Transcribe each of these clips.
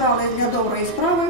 зібрали для доброї справи.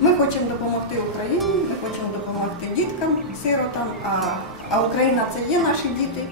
Ми хочемо допомогти Україні, ми хочемо допомогти діткам, сиротам, а, а Україна це є наші діти.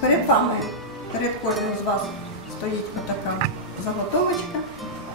Перед вами, перед кожним з вас стоїть отака заготовочка.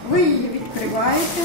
Ви її відкриваєте,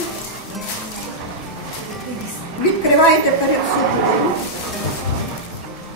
відкриваєте перед собою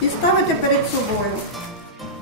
і ставите перед собою.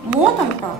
Мотанка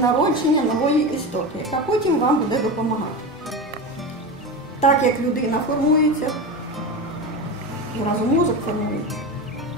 Народження нової істоти, яка потім вам буде допомагати. Так як людина формується, зразу мозок формується,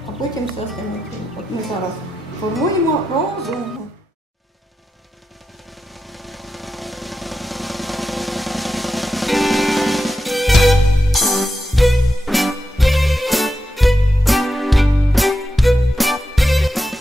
а потім все остальне. От ми зараз формуємо розум.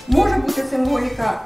Може бути символіка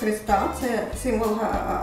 Христа, це символ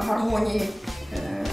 гармонії е,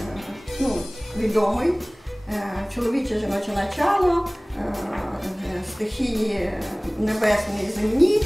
ну, відомий. Е, Чоловіче жіноче начало, е, стихії небесні і земні.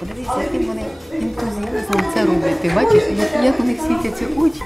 Подивіться, яким вони ентузіазмом це роблять. Ти бачиш, як, як у них світяться очі.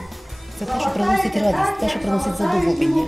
Це те, що приносить радість, те, що приносить задоволення.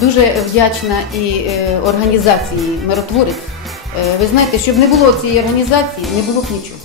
Дуже вдячна і е, організації Миротворець. Е, ви знаєте, щоб не було цієї організації, не було б нічого.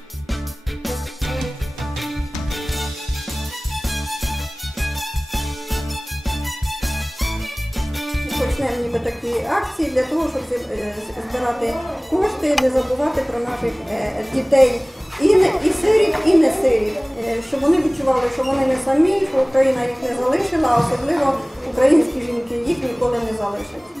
почнемо ніби такі акції для того, щоб е, збирати кошти, не забувати про наших е, дітей і і сиріт, і не сиріт, Е, щоб вони відчували, що вони не самі, що Україна їх не залишила, а особливо українські жінки їх ніколи не залишать.